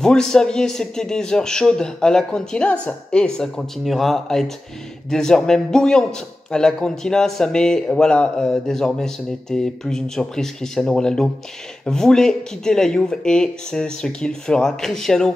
Vous le saviez, c'était des heures chaudes à la Continas et ça continuera à être des heures même bouillantes à la Continas. Mais voilà, euh, désormais ce n'était plus une surprise. Cristiano Ronaldo voulait quitter la Juve et c'est ce qu'il fera. Cristiano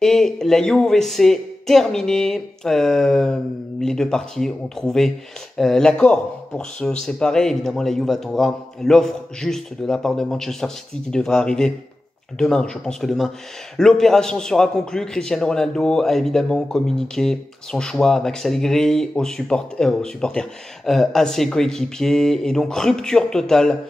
et la Juve, c'est terminé. Euh, les deux parties ont trouvé euh, l'accord pour se séparer. Évidemment, la Juve attendra l'offre juste de la part de Manchester City qui devra arriver Demain, je pense que demain, l'opération sera conclue. Cristiano Ronaldo a évidemment communiqué son choix à Max Allegri, aux, euh, supporters, euh, à ses coéquipiers, et donc rupture totale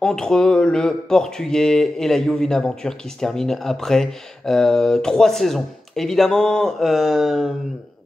entre le Portugais et la Juve, une aventure qui se termine après euh, trois saisons. Évidemment,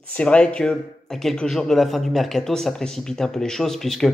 c'est vrai que à quelques jours de la fin du mercato, ça précipite un peu les choses puisque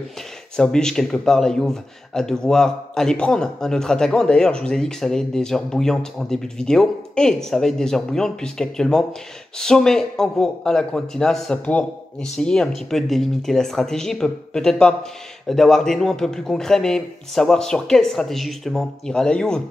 ça oblige quelque part la Juve à devoir aller prendre un autre attaquant. D'ailleurs, je vous ai dit que ça allait être des heures bouillantes en début de vidéo et ça va être des heures bouillantes puisqu'actuellement, sommet en cours à la Quantinas pour essayer un petit peu de délimiter la stratégie. peut-être pas d'avoir des noms un peu plus concrets, mais savoir sur quelle stratégie justement ira la Juve.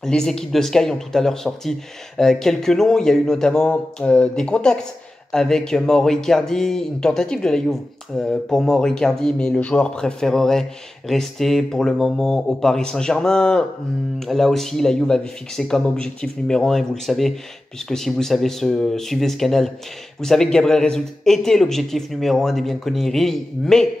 Les équipes de Sky ont tout à l'heure sorti euh, quelques noms. Il y a eu notamment euh, des contacts avec Mauro Icardi, une tentative de la Juve euh, pour Mauro Icardi, mais le joueur préférerait rester pour le moment au Paris Saint-Germain. Hum, là aussi, la Juve avait fixé comme objectif numéro un, et vous le savez, puisque si vous savez ce, suivez ce canal, vous savez que Gabriel Rezout était l'objectif numéro un des Bianconeri, mais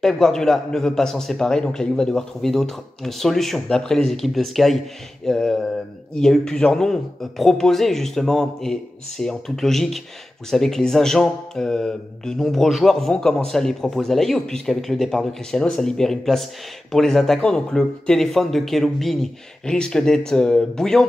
Pep Guardiola ne veut pas s'en séparer, donc la Juve va devoir trouver d'autres euh, solutions. D'après les équipes de Sky, euh, il y a eu plusieurs noms euh, proposés justement, et c'est en toute logique. Vous savez que les agents de nombreux joueurs vont commencer à les proposer à la Juve, puisqu'avec le départ de Cristiano, ça libère une place pour les attaquants. Donc le téléphone de Cherubini risque d'être bouillant.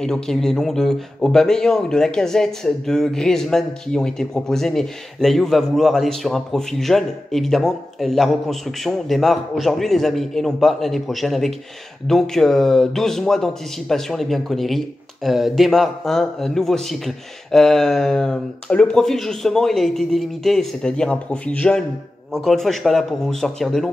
Et donc il y a eu les noms de Aubameyang, de Lacazette, de Griezmann qui ont été proposés, mais la Juve va vouloir aller sur un profil jeune. Évidemment, la reconstruction démarre aujourd'hui les amis, et non pas l'année prochaine, avec donc 12 euh, mois d'anticipation, les Bianconeri euh, démarre un, nouveau cycle. Euh, le profil justement, il a été délimité, c'est-à-dire un profil jeune, encore une fois, je suis pas là pour vous sortir des noms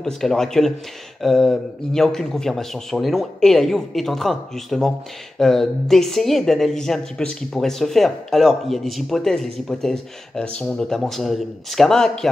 parce qu'à l'heure actuelle, euh, il n'y a aucune confirmation sur les noms et la Juve est en train justement euh, d'essayer d'analyser un petit peu ce qui pourrait se faire. Alors, il y a des hypothèses. Les hypothèses euh, sont notamment Scamac,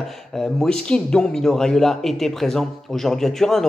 Moiskin, dont Mino Raiola était présent aujourd'hui à Turin.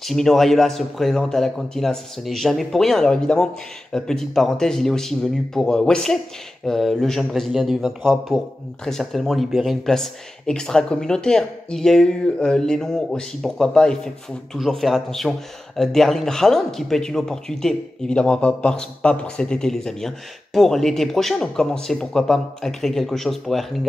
Si Mino Raiola se présente à la Cantina, ce n'est jamais pour rien. Alors évidemment, euh, petite parenthèse, il est aussi venu pour euh, Wesley, euh, le jeune Brésilien du 23 pour très certainement libérer une place extra-communautaire. Il y a eu les noms aussi, pourquoi pas, il faut toujours faire attention d'Erling Haaland, qui peut être une opportunité, évidemment pas, pas, pour cet été les amis, hein, pour l'été prochain. Donc commencer pourquoi pas à créer quelque chose pour Erling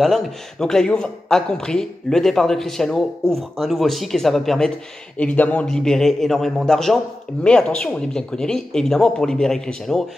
Haaland. Donc la Juve a compris, le départ de Cristiano ouvre un nouveau cycle et ça va permettre évidemment de libérer énormément d'argent. Mais attention, on est bien conneries, évidemment pour libérer Cristiano,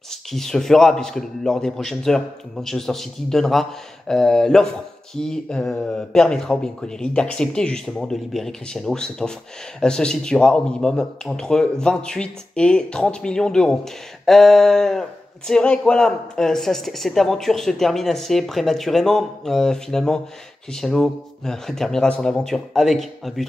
ce qui se fera puisque lors des prochaines heures, Manchester City donnera euh, l'offre qui euh, permettra aux Bianconeri d'accepter justement de libérer Cristiano. Cette offre euh, se situera au minimum entre 28 et 30 millions d'euros. Euh, c'est vrai que voilà, cette aventure se termine assez prématurément. Finalement, Cristiano terminera son aventure avec un but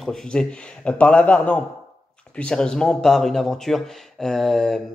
refusé par la VAR. Non, plus sérieusement par une aventure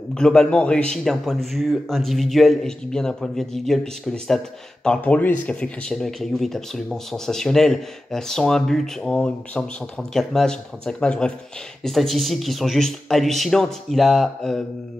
globalement réussie d'un point de vue individuel, et je dis bien d'un point de vue individuel puisque les stats parlent pour lui, ce qu'a fait Cristiano avec la Juve est absolument sensationnel, 101 buts en, il me semble, 134 matchs, 135 matchs, bref, des statistiques qui sont juste hallucinantes, il a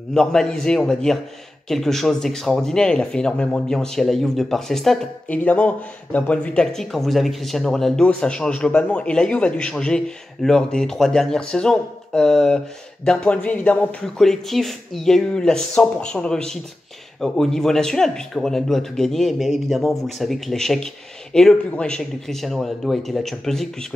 normalisé, on va dire, quelque chose d'extraordinaire. Il a fait énormément de bien aussi à la Juve de par ses stats. Évidemment, d'un point de vue tactique, quand vous avez Cristiano Ronaldo, ça change globalement. Et la Juve a dû changer lors des trois dernières saisons. Euh, d'un point de vue évidemment plus collectif, il y a eu la 100% de réussite euh, au niveau national, puisque Ronaldo a tout gagné, mais évidemment, vous le savez que l'échec, et le plus grand échec de Cristiano Ronaldo a été la Champions League, puisque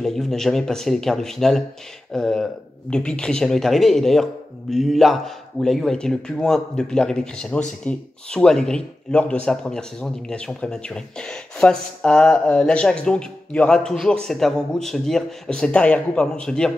la Juve n'a jamais passé les quarts de finale euh, depuis que Cristiano est arrivé. Et d'ailleurs, là où la Juve a été le plus loin depuis l'arrivée de Cristiano, c'était sous Allegri lors de sa première saison d'élimination prématurée. Face à l'Ajax, donc, il y aura toujours cet avant-goût de se dire, cet arrière-goût, pardon, de se dire,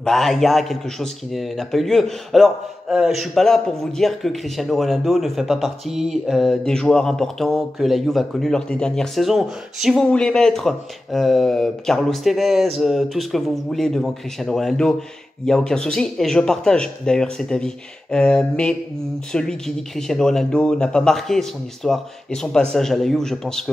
bah il y a quelque chose qui n'a pas eu lieu. Alors euh, je suis pas là pour vous dire que Cristiano Ronaldo ne fait pas partie euh, des joueurs importants que la Juve a connus lors des dernières saisons. Si vous voulez mettre euh, Carlos Tevez, euh, tout ce que vous voulez devant Cristiano Ronaldo, il n'y a aucun souci et je partage d'ailleurs cet avis. Euh, mais mm, celui qui dit Cristiano Ronaldo n'a pas marqué son histoire et son passage à la Juve, je pense que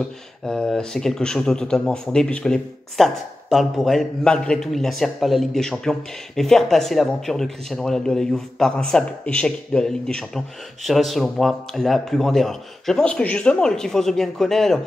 c'est quelque chose de totalement fondé puisque les stats parle pour elle. Malgré tout, il n'a pas la Ligue des Champions, mais faire passer l'aventure de Cristiano Ronaldo à la Juve par un simple échec de la Ligue des Champions serait selon moi la plus grande erreur. Je pense que justement, le tifoso Bianconero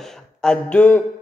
a deux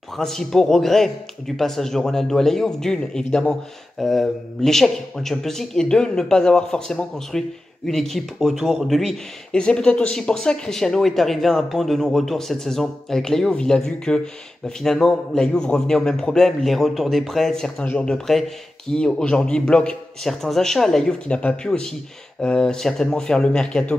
principaux regrets du passage de Ronaldo à la Juve. D'une, évidemment, euh, l'échec en Champions League, et deux, ne pas avoir forcément construit une équipe autour de lui. Et c'est peut-être aussi pour ça que Cristiano est arrivé à un point de non-retour cette saison avec la Juve. Il a vu que bah, finalement la Juve revenait au même problème, les retours des prêts, certains joueurs de prêts qui aujourd'hui bloquent certains achats. La Juve qui n'a pas pu aussi euh, certainement faire le mercato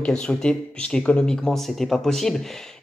qu'elle souhaitait puisqu'économiquement c'était pas possible.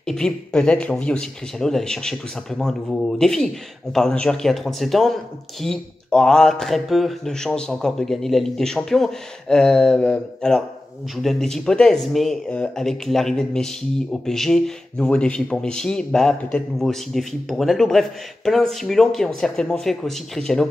Et puis peut-être l'envie aussi de Cristiano d'aller chercher tout simplement un nouveau défi. On parle d'un joueur qui a 37 ans, qui aura très peu de chances encore de gagner la Ligue des Champions. Euh, alors je vous donne des hypothèses, mais euh, avec l'arrivée de Messi au PG, nouveau défi pour Messi, bah peut-être nouveau aussi défi pour Ronaldo. Bref, plein de stimulants qui ont certainement fait qu'aussi Cristiano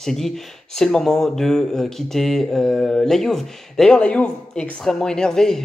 s'est dit c'est le moment de euh, quitter euh, la Juve. D'ailleurs la Juve extrêmement énervée,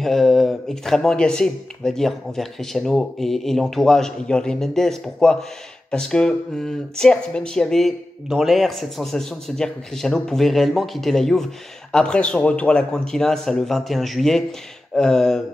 extrêmement agacée, on va dire, envers Cristiano et, et l'entourage et Jorge Mendes. Pourquoi? Parce que, hum, certes, même s'il y avait dans l'air cette sensation de se dire que Cristiano pouvait réellement quitter la Juve, après son retour à la Cantina, ça le 21 juillet, euh,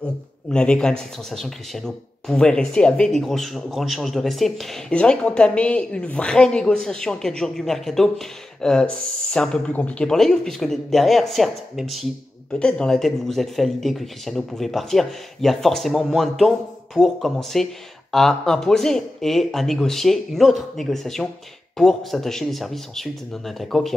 on, avait quand même cette sensation Cristiano pouvait rester, avait des grosses, grandes chances de rester. Et c'est vrai qu'entamer une vraie négociation en 4 jours du mercato, euh, c'est un peu plus compliqué pour la Juve, puisque derrière, certes, même si peut-être dans la tête vous vous êtes fait à l'idée que Cristiano pouvait partir, il y a forcément moins de temps pour commencer à imposer et à négocier une autre négociation pour s'attacher des services ensuite d'un attaquant qui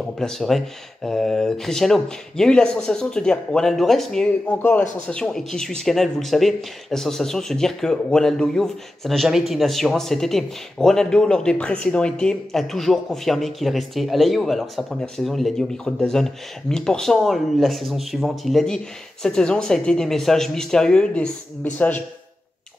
remplacerait euh, Cristiano. Il y a eu la sensation de se dire Ronaldo reste, mais il y a eu encore la sensation, et qui suit ce canal, vous le savez, la sensation de se dire que Ronaldo Juve, ça n'a jamais été une assurance cet été. Ronaldo, lors des précédents étés, a toujours confirmé qu'il restait à la Juve. Alors sa première saison, il l'a dit au micro de Dazon, 1000%. La saison suivante, il l'a dit. Cette saison, ça a été des messages mystérieux, des messages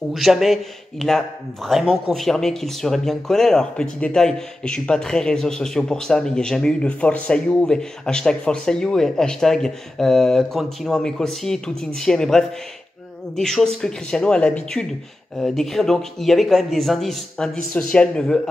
où jamais il a vraiment confirmé qu'il serait bien connu. Alors, petit détail, et je suis pas très réseaux sociaux pour ça, mais il n'y a jamais eu de Forza Juve, hashtag Forza Juve, hashtag euh, Continuame così, tout insieme, bref, des choses que Cristiano a l'habitude euh, d'écrire. Donc, il y avait quand même des indices. Indice social ne veut,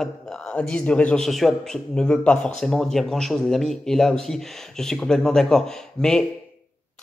indice de réseaux sociaux ne veut pas forcément dire grand chose, les amis. Et là aussi, je suis complètement d'accord. Mais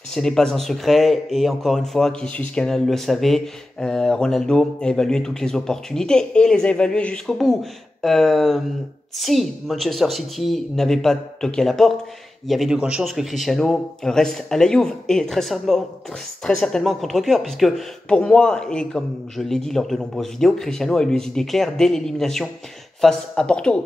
ce n'est pas un secret et encore une fois, qui suit ce canal le savait, euh, Ronaldo a évalué toutes les opportunités et les a évaluées jusqu'au bout. Euh, si Manchester City n'avait pas toqué à la porte, il y avait de grandes chances que Cristiano reste à la Juve et très certainement, très certainement contre cœur, puisque pour moi et comme je l'ai dit lors de nombreuses vidéos, Cristiano a eu les idées claires dès l'élimination face à Porto,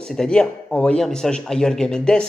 c'est-à-dire envoyer un message à Jorge Mendes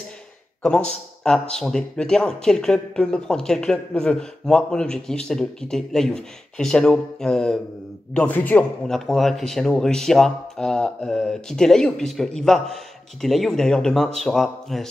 commence à sonder le terrain. Quel club peut me prendre? Quel club me veut? Moi, mon objectif, c'est de quitter la Juve. Cristiano, euh, dans le futur, on apprendra que Cristiano réussira à euh, quitter la Juve, puisqu'il va quitter la Juve. D'ailleurs, demain sera euh,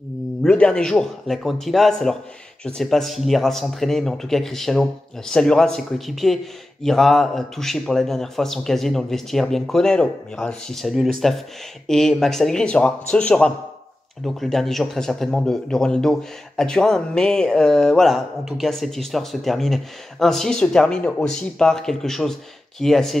le dernier jour la Cantinas. Alors, je ne sais pas s'il ira s'entraîner, mais en tout cas, Cristiano euh, saluera ses coéquipiers, ira euh, toucher pour la dernière fois son casier dans le vestiaire bien Bianconero, ira aussi saluer le staff. Et Max Allegri sera, ce sera donc le dernier jour très certainement de, Ronaldo à Turin. Mais euh, voilà, en tout cas, cette histoire se termine ainsi, se termine aussi par quelque chose qui est assez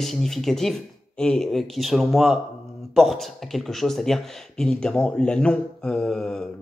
significatif et euh, qui, selon moi, porte à quelque chose, c'est-à-dire, bien évidemment, la non... Euh,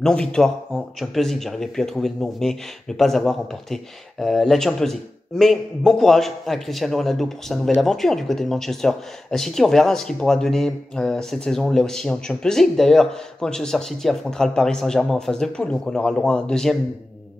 non-victoire en Champions League, j'arrivais plus à trouver le nom, mais ne pas avoir remporté la Champions League. Mais bon courage à Cristiano Ronaldo pour sa nouvelle aventure du côté de Manchester City. On verra ce qu'il pourra donner euh, cette saison là aussi en Champions League. D'ailleurs, Manchester City affrontera le Paris Saint-Germain en phase de poule, donc on aura le droit à un deuxième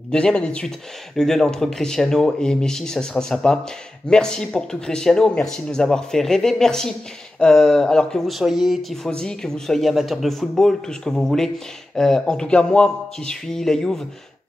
deuxième année de suite le duel entre Cristiano et Messi, ça sera sympa. Merci pour tout Cristiano, merci de nous avoir fait rêver, merci. Euh, alors que vous soyez tifosi, que vous soyez amateur de football, tout ce que vous voulez. Euh, en tout cas moi qui suis la Juve.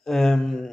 Euh,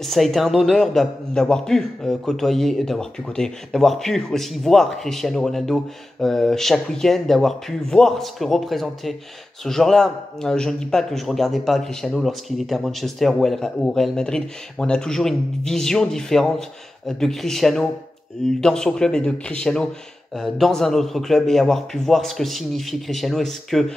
ça a été un honneur d'avoir pu euh, côtoyer, d'avoir pu côtoyer, d'avoir pu aussi voir Cristiano Ronaldo euh, chaque week-end, d'avoir pu voir ce que représentait ce genre-là. Euh, je ne dis pas que je regardais pas Cristiano lorsqu'il était à Manchester ou au Real Madrid, mais on a toujours une vision différente de Cristiano dans son club et de Cristiano euh, dans un autre club et avoir pu voir ce que signifiait Cristiano et ce que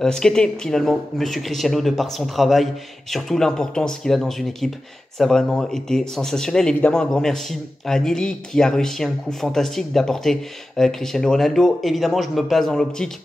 euh, ce qu'était finalement Monsieur Cristiano de par son travail et surtout l'importance qu'il a dans une équipe. Ça a vraiment été sensationnel. Évidemment, un grand merci à Agnelli qui a réussi un coup fantastique d'apporter euh, Cristiano Ronaldo. Évidemment, je me place dans l'optique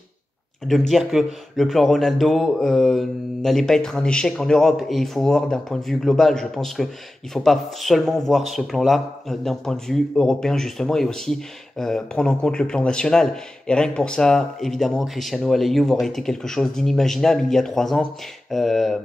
de me dire que le plan Ronaldo euh, n'allait pas être un échec en Europe et il faut voir d'un point de vue global. Je pense que il faut pas seulement voir ce plan-là euh, d'un point de vue européen justement et aussi euh, prendre en compte le plan national. Et rien que pour ça, évidemment, Cristiano Juve aurait été quelque chose d'inimaginable il y a trois ans. Euh,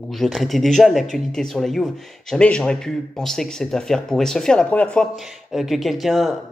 où je traitais déjà l'actualité sur la Juve, jamais j'aurais pu penser que cette affaire pourrait se faire. La première fois euh, que quelqu'un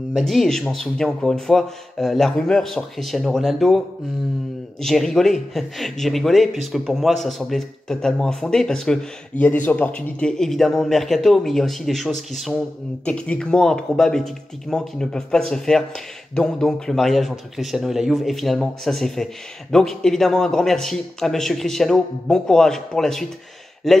m'a dit, et je m'en souviens encore une fois, euh, la rumeur sur Cristiano Ronaldo, hmm, j'ai rigolé. j'ai rigolé puisque pour moi ça semblait totalement infondé parce que il y a des opportunités évidemment de mercato, mais il y a aussi des choses qui sont hmm, techniquement improbables et techniquement qui ne peuvent pas se faire, donc le mariage entre Cristiano et la Juve. Et finalement ça s'est fait. Donc évidemment un grand merci à Monsieur Cristiano. Bon courage pour la suite. La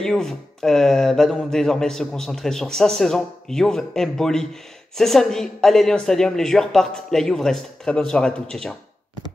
Juve euh, va donc désormais se concentrer sur sa saison. Juve Empoli. C'est samedi à l'Allianz Stadium. Les joueurs partent. La Juve reste. Très bonne soirée à tous. Ciao, ciao.